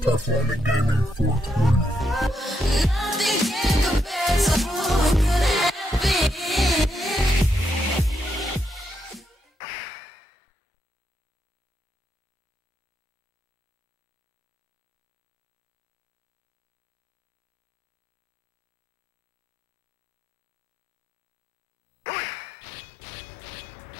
Performing Gaming 420.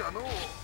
Nano!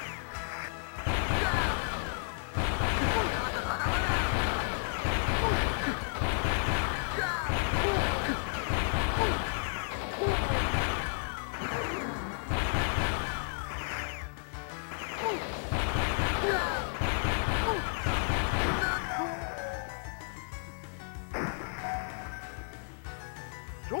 4倍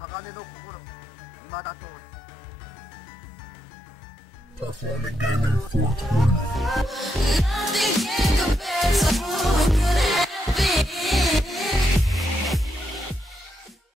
鋼の心今だ通り Performing gaming 420